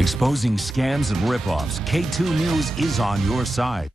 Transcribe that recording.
Exposing scams and ripoffs, K2 News is on your side.